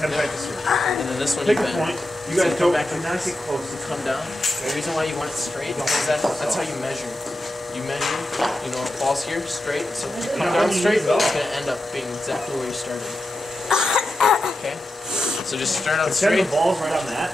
Head right this way. And then this one Pick you bend. point. You So guys don't back and nice and close. To come down. The reason why you want it straight is that that's how you measure. You measure, you know, it falls here straight. So if you come Yeah, down straight, use it all. it's gonna end up being exactly where you started. Okay. So just start out straight. the balls right on that.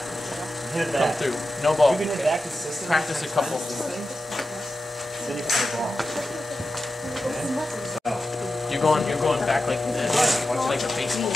Hit it Come back. through. No ball. You can hit back consistently. Practice a couple. Then you put the ball. You're going, you're going back like this, like a baseball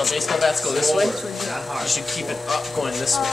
know, baseball bats go this way. You should keep it up, going this way.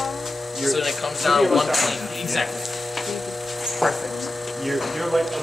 You're- So then it comes down one plane. Exactly. Perfect. You're, you're like a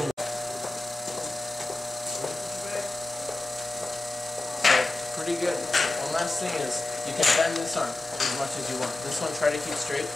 So pretty good. One last thing is you can bend this arm as much as you want. This one try to keep straight,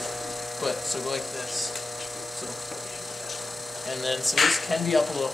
but so go like this. So and then so this can be up a little.